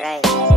right.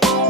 Bye.